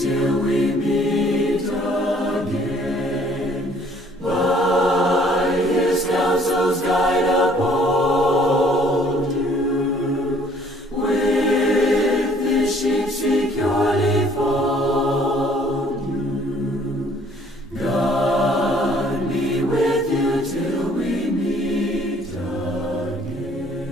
till we meet.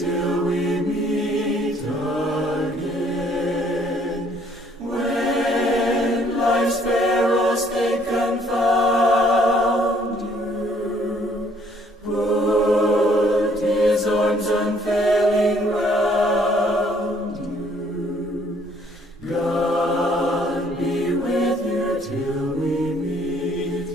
till we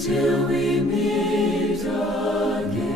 till we meet again.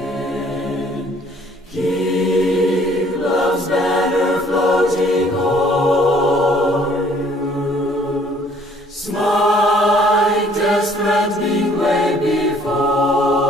Keep love's banner floating on. you. Smite death's threatening before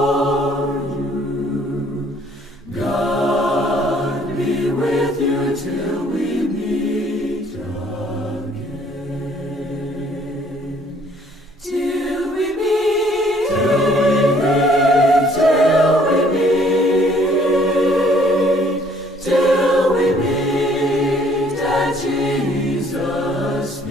you. God be with you till we